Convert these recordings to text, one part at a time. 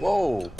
Whoa.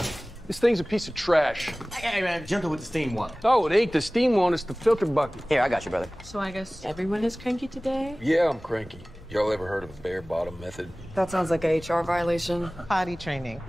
This thing's a piece of trash. Hey, hey, man, gentle with the steam one. Oh, it ain't the steam one, it's the filter bucket. Here, I got you, brother. So I guess everyone is cranky today? Yeah, I'm cranky. Y'all ever heard of the bare bottom method? That sounds like a HR violation. Potty training.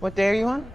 What day are you on?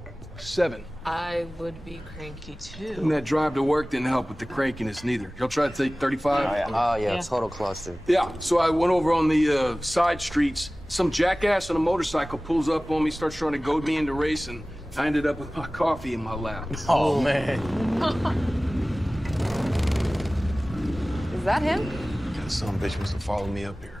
Seven. I would be cranky too. And that drive to work didn't help with the crankiness neither. Y'all try to take 35? Oh, yeah. Oh, yeah, Yeah. total cluster. Yeah, so I went over on the uh, side streets. Some jackass on a motorcycle pulls up on me, starts trying to goad me into racing. I ended up with my coffee in my lap. Oh, man. Is that him? That some bitch must have followed me up here.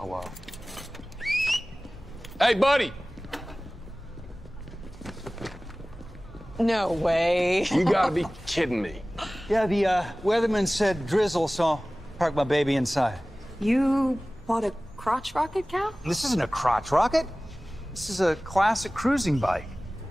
Oh, wow. Hey, buddy! No way. You gotta be kidding me. Yeah, the uh, weatherman said drizzle, so park my baby inside. You bought a crotch rocket cow? This isn't a crotch rocket. This is a classic cruising bike.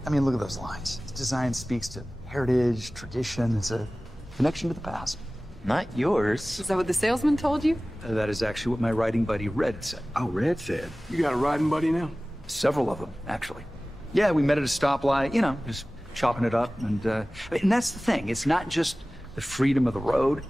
I mean, look at those lines. Its design speaks to heritage, tradition. It's a connection to the past. Not yours. Is that what the salesman told you? Uh, that is actually what my riding buddy Red said. Oh, Red said. You got a riding buddy now? Several of them, actually. Yeah, we met at a stoplight, you know, just chopping it up. And, uh, and that's the thing. It's not just the freedom of the road,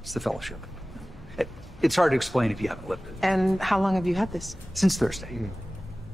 it's the fellowship. It, it's hard to explain if you haven't lived it. And how long have you had this? Since Thursday.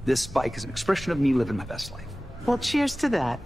This bike is an expression of me living my best life. Well, cheers to that.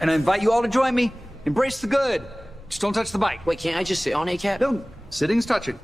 And I invite you all to join me. Embrace the good. Just don't touch the bike. Wait, can't I just sit on a cat? No, sitting's touching.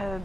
Um...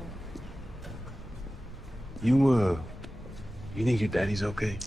You, uh, you think your daddy's okay?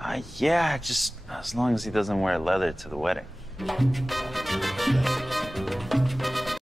Uh, yeah, just as long as he doesn't wear leather to the wedding.